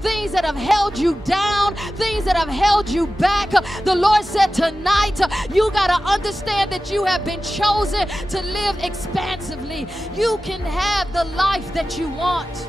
things that have held you down, things that have held you back. The Lord said tonight, you got to understand that you have been chosen to live expansively. You can have the life that you want.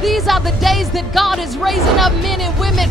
These are the days that God is raising up men and women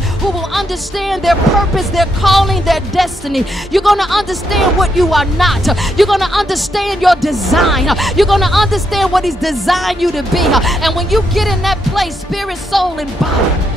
understand their purpose, their calling, their destiny. You're going to understand what you are not. You're going to understand your design. You're going to understand what He's designed you to be. And when you get in that place, spirit, soul, and body,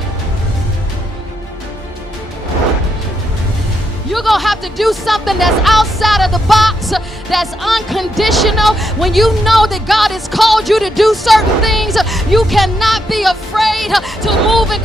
You're going to have to do something that's outside of the box, that's unconditional. When you know that God has called you to do certain things, you cannot be afraid to move in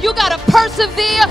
You got to persevere